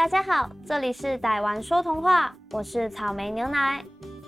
大家好，这里是逮玩说童话，我是草莓牛奶。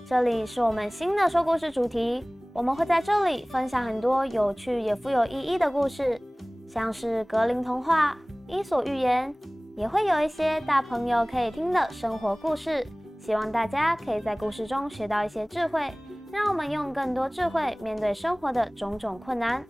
这里是我们新的说故事主题，我们会在这里分享很多有趣也富有意义的故事，像是格林童话、伊索寓言，也会有一些大朋友可以听的生活故事。希望大家可以在故事中学到一些智慧，让我们用更多智慧面对生活的种种困难。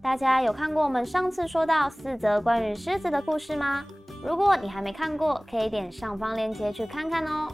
大家有看过我们上次说到四则关于狮子的故事吗？如果你还没看过，可以点上方链接去看看哦。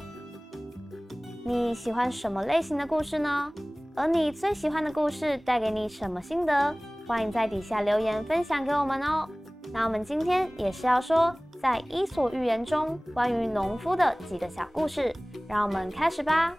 你喜欢什么类型的故事呢？而你最喜欢的故事带给你什么心得？欢迎在底下留言分享给我们哦。那我们今天也是要说在《伊索寓言》中关于农夫的几个小故事，让我们开始吧。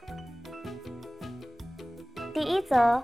第一则，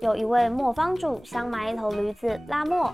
有一位磨坊主想买一头驴子拉磨。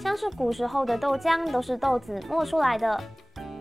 像是古时候的豆浆都是豆子磨出来的，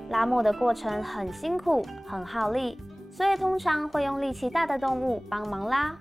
拉磨的过程很辛苦，很耗力，所以通常会用力气大的动物帮忙拉。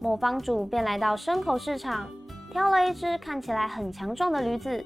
磨坊主便来到牲口市场，挑了一只看起来很强壮的驴子，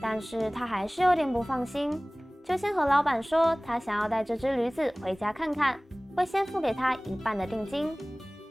但是他还是有点不放心，就先和老板说他想要带这只驴子回家看看，会先付给他一半的定金。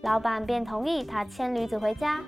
老板便同意他牵驴子回家。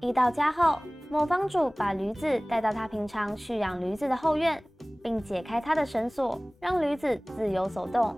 一到家后，磨坊主把驴子带到他平常蓄养驴子的后院，并解开他的绳索，让驴子自由走动。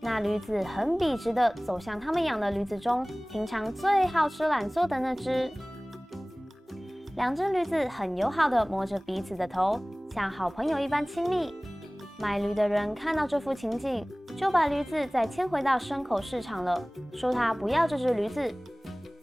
那驴子很笔直地走向他们养的驴子中平常最好吃懒做的那只。两只驴子很友好地摸着彼此的头，像好朋友一般亲密。买驴的人看到这幅情景，就把驴子再牵回到牲口市场了，说他不要这只驴子。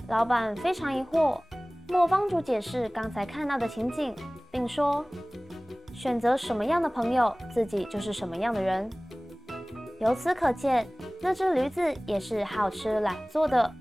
老板非常疑惑。莫帮主解释刚才看到的情景，并说：“选择什么样的朋友，自己就是什么样的人。”由此可见，那只驴子也是好吃懒做的。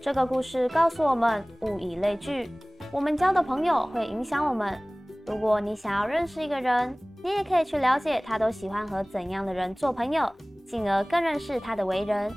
这个故事告诉我们：物以类聚，我们交的朋友会影响我们。如果你想要认识一个人，你也可以去了解他都喜欢和怎样的人做朋友，进而更认识他的为人。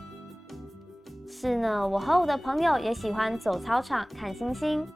是呢，我和我的朋友也喜欢走操场看星星。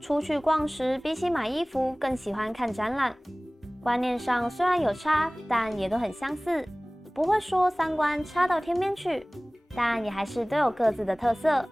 出去逛时，比起买衣服，更喜欢看展览。观念上虽然有差，但也都很相似。不会说三观差到天边去，但也还是都有各自的特色。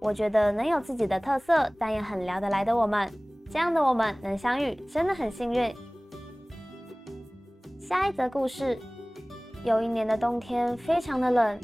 我觉得能有自己的特色，但也很聊得来的我们，这样的我们能相遇，真的很幸运。下一则故事，有一年的冬天非常的冷。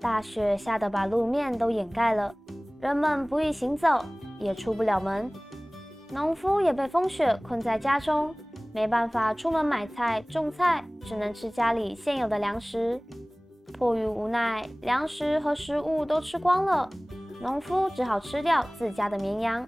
大雪下得把路面都掩盖了，人们不易行走，也出不了门。农夫也被风雪困在家中，没办法出门买菜种菜，只能吃家里现有的粮食。迫于无奈，粮食和食物都吃光了，农夫只好吃掉自家的绵羊。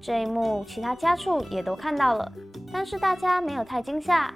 这一幕，其他家畜也都看到了，但是大家没有太惊吓。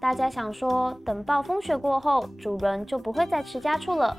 大家想说，等暴风雪过后，主人就不会再吃家畜了。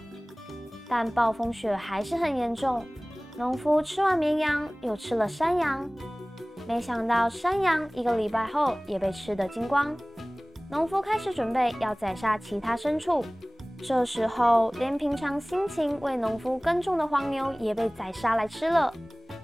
但暴风雪还是很严重，农夫吃完绵羊，又吃了山羊，没想到山羊一个礼拜后也被吃得精光。农夫开始准备要宰杀其他牲畜，这时候连平常辛勤为农夫耕种的黄牛也被宰杀来吃了。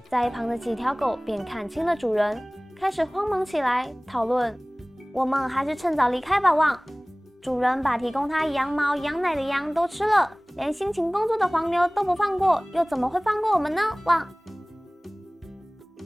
在一旁的几条狗便看清了主人，开始慌忙起来讨论：我们还是趁早离开吧。旺，主人把提供他羊毛、羊奶的羊都吃了。连辛勤工作的黄牛都不放过，又怎么会放过我们呢？汪！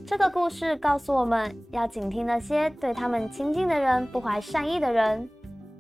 这个故事告诉我们要警惕那些对他们亲近的人不怀善意的人。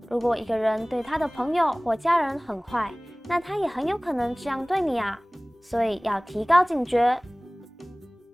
如果一个人对他的朋友或家人很坏，那他也很有可能这样对你啊。所以要提高警觉。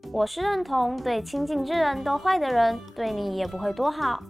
我是认同对亲近之人都坏的人，对你也不会多好。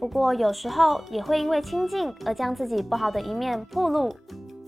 不过有时候也会因为亲近而将自己不好的一面暴露。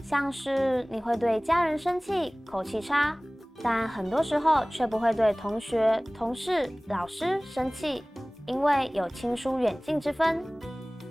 像是你会对家人生气、口气差，但很多时候却不会对同学、同事、老师生气，因为有亲疏远近之分。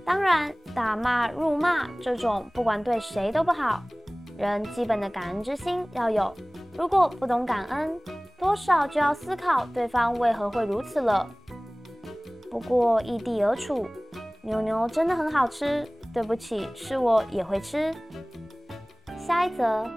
当然，打骂、辱骂这种不管对谁都不好。人基本的感恩之心要有，如果不懂感恩，多少就要思考对方为何会如此了。不过异地而处，牛牛真的很好吃，对不起，是我也会吃。下一则，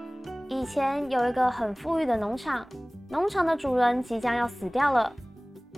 以前有一个很富裕的农场，农场的主人即将要死掉了。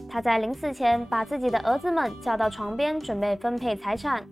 他在临死前把自己的儿子们叫到床边，准备分配财产。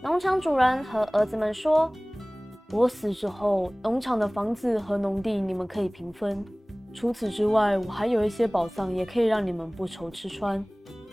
农场主人和儿子们说：“我死之后，农场的房子和农地你们可以平分。除此之外，我还有一些宝藏，也可以让你们不愁吃穿。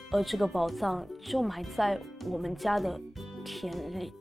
而这个宝藏就埋在我们家的田里。”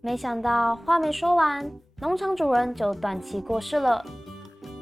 没想到话没说完，农场主人就短期过世了。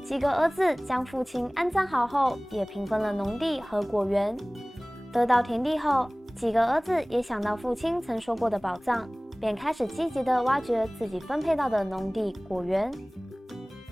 几个儿子将父亲安葬好后，也平分了农地和果园。得到田地后，几个儿子也想到父亲曾说过的宝藏，便开始积极地挖掘自己分配到的农地果园。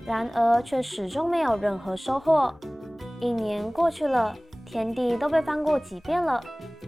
然而，却始终没有任何收获。一年过去了，田地都被翻过几遍了，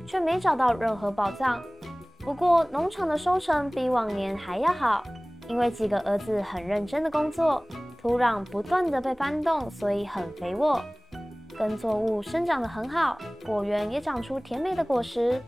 却没找到任何宝藏。不过，农场的收成比往年还要好，因为几个儿子很认真的工作，土壤不断的被翻动，所以很肥沃，耕作物生长得很好，果园也长出甜美的果实。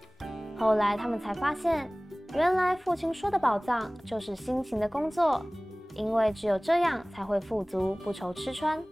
后来他们才发现，原来父亲说的宝藏就是辛勤的工作，因为只有这样才会富足，不愁吃穿。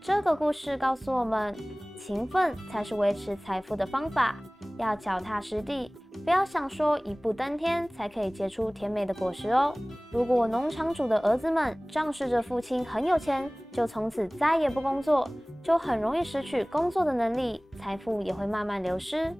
这个故事告诉我们，勤奋才是维持财富的方法，要脚踏实地。不要想说一步登天才可以结出甜美的果实哦。如果农场主的儿子们仗势着父亲很有钱，就从此再也不工作，就很容易失去工作的能力，财富也会慢慢流失。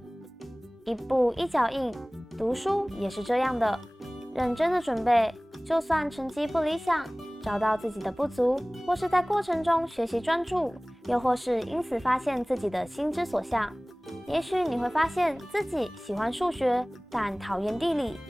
一步一脚印，读书也是这样的，认真的准备，就算成绩不理想，找到自己的不足，或是在过程中学习专注，又或是因此发现自己的心之所向。也许你会发现自己喜欢数学，但讨厌地理。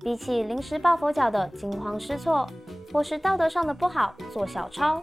比起临时抱佛脚的惊慌失措，或是道德上的不好做小抄，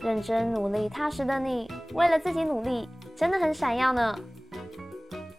认真努力踏实的你，为了自己努力，真的很闪耀呢。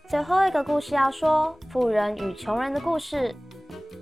最后一个故事要说富人与穷人的故事。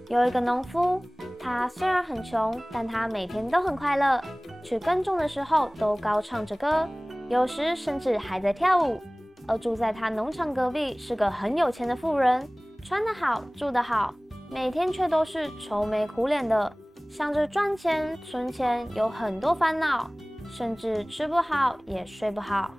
有一个农夫，他虽然很穷，但他每天都很快乐，去耕种的时候都高唱着歌，有时甚至还在跳舞。而住在他农场隔壁是个很有钱的富人，穿得好，住得好，每天却都是愁眉苦脸的，想着赚钱存钱，有很多烦恼，甚至吃不好也睡不好。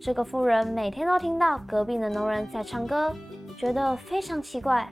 这个富人每天都听到隔壁的农人在唱歌，觉得非常奇怪。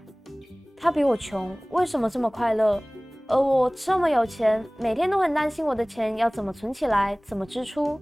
他比我穷，为什么这么快乐？而我这么有钱，每天都很担心我的钱要怎么存起来，怎么支出。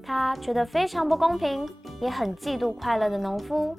他觉得非常不公平，也很嫉妒快乐的农夫，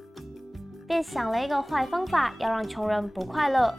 便想了一个坏方法，要让穷人不快乐。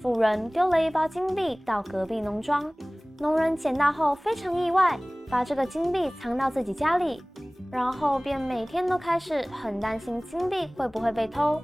富人丢了一包金币到隔壁农庄，农人捡到后非常意外，把这个金币藏到自己家里，然后便每天都开始很担心金币会不会被偷。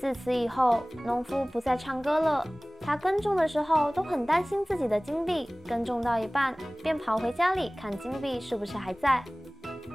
自此以后，农夫不再唱歌了。他耕种的时候都很担心自己的金币，耕种到一半便跑回家里看金币是不是还在。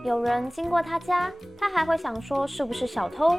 有人经过他家，他还会想说是不是小偷。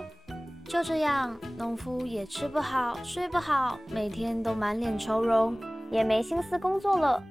就这样，农夫也吃不好，睡不好，每天都满脸愁容，也没心思工作了。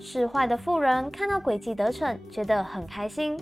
使坏的富人看到诡计得逞，觉得很开心。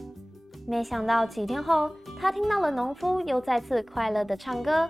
没想到几天后，他听到了农夫又再次快乐的唱歌，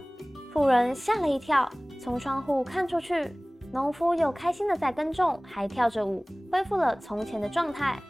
富人吓了一跳。从窗户看出去，农夫又开心的在耕种，还跳着舞，恢复了从前的状态。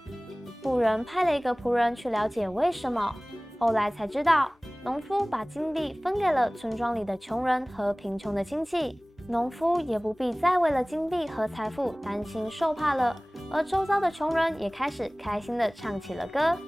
富人派了一个仆人去了解为什么，后来才知道，农夫把金币分给了村庄里的穷人和贫穷的亲戚，农夫也不必再为了金币和财富担心受怕了。而周遭的穷人也开始开心的唱起了歌。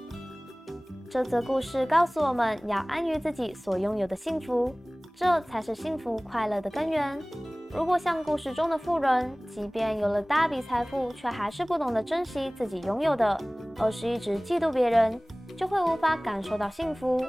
这则故事告诉我们要安于自己所拥有的幸福。这才是幸福快乐的根源。如果像故事中的富人，即便有了大笔财富，却还是不懂得珍惜自己拥有的，而是一直嫉妒别人，就会无法感受到幸福。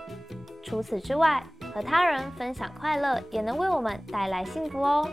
除此之外，和他人分享快乐，也能为我们带来幸福哦。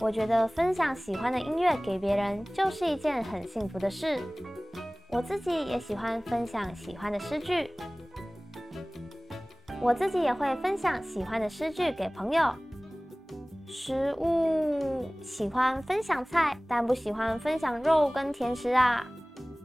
我觉得分享喜欢的音乐给别人，就是一件很幸福的事。我自己也喜欢分享喜欢的诗句。我自己也会分享喜欢的诗句给朋友。食物喜欢分享菜，但不喜欢分享肉跟甜食啊。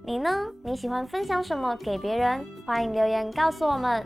你呢？你喜欢分享什么给别人？欢迎留言告诉我们。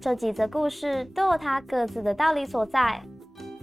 这几则故事都有它各自的道理所在。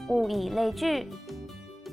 物以类聚，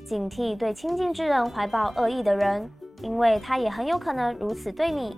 警惕对亲近之人怀抱恶意的人，因为他也很有可能如此对你。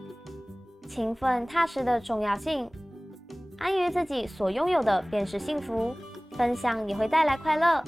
勤奋踏实的重要性。安于自己所拥有的便是幸福，分享也会带来快乐。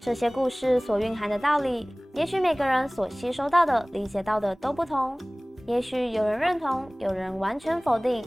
这些故事所蕴含的道理，也许每个人所吸收到的、理解到的都不同，也许有人认同，有人完全否定。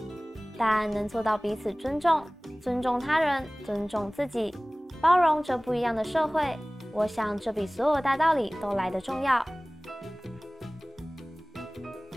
但能做到彼此尊重，尊重他人，尊重自己，包容这不一样的社会，我想这比所有大道理都来得重要。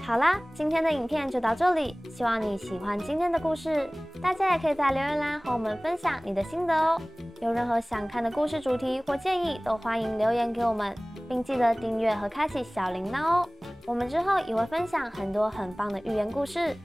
好啦，今天的影片就到这里，希望你喜欢今天的故事。大家也可以在留言栏和我们分享你的心得哦。有任何想看的故事主题或建议，都欢迎留言给我们，并记得订阅和开启小铃铛哦。我们之后也会分享很多很棒的寓言故事。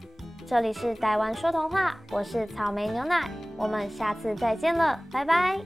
这里是台湾说童话，我是草莓牛奶，我们下次再见了，拜拜。